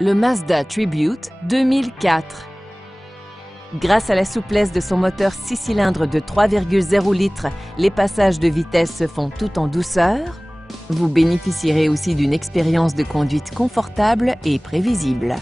le Mazda Tribute 2004. Grâce à la souplesse de son moteur 6 cylindres de 3,0 litres, les passages de vitesse se font tout en douceur. Vous bénéficierez aussi d'une expérience de conduite confortable et prévisible.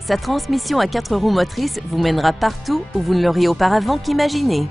Sa transmission à 4 roues motrices vous mènera partout où vous ne l'auriez auparavant qu'imaginé.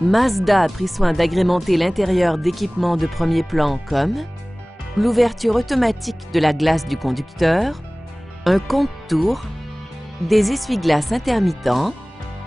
Mazda a pris soin d'agrémenter l'intérieur d'équipements de premier plan comme l'ouverture automatique de la glace du conducteur, un compte-tour, des essuie-glaces intermittents,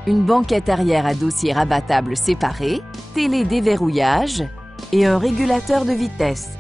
une banquette arrière à dossier rabattable séparé, télé déverrouillage et un régulateur de vitesse.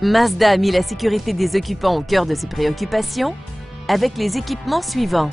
Mazda a mis la sécurité des occupants au cœur de ses préoccupations avec les équipements suivants.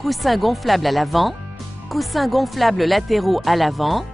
Coussins gonflables à l'avant, coussins gonflables latéraux à l'avant,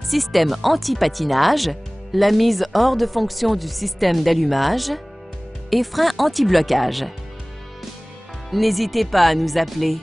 système anti-patinage, la mise hors de fonction du système d'allumage et frein anti-blocage. N'hésitez pas à nous appeler